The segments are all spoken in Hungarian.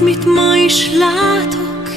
Nézd, mit ma is látok,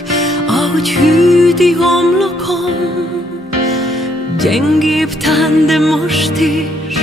ahogy hűti homlokom. Gyengébb tán, de most is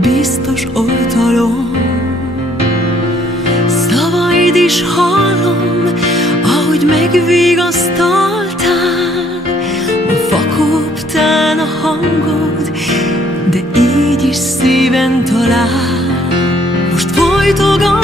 biztos oltalom. Szavaid is hallom, ahogy megvigasztaltál. Ma fakoptán a hangod, de így is szíven talál. Most folytogat a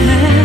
is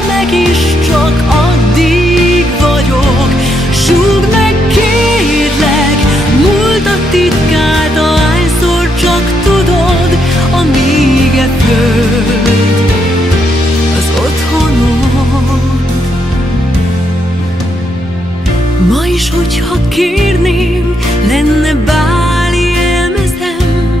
Ma is, hogyha kérném, lenne báli elmezem,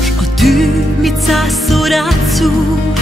S a tű, mit százszor átszúr,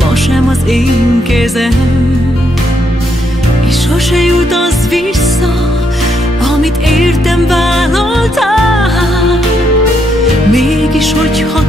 ma sem az én kezem. És sose jut az vissza, amit értem vállaltál. Mégis, hogyha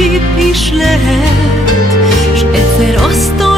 másképp is lehet, és egyszer asztalunknál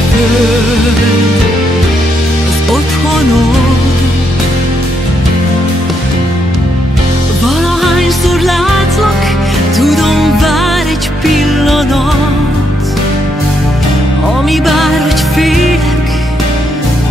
föld az otthonod. Valahányszor látlak, tudom, vár egy pillanat, ami bár, hogy félek,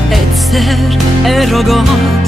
egyszer elragad.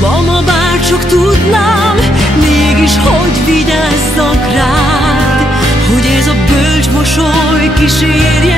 Mama, bár csak tudnám, mégis hogy vigyázzak rád, hogy ez a bölcs mosoly kísérjen minden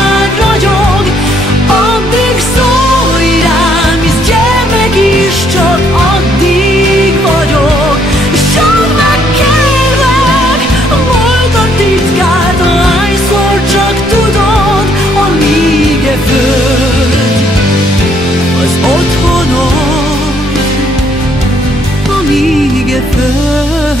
föld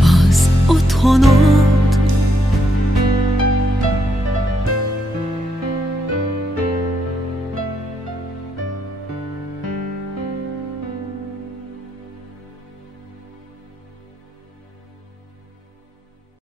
az otthon.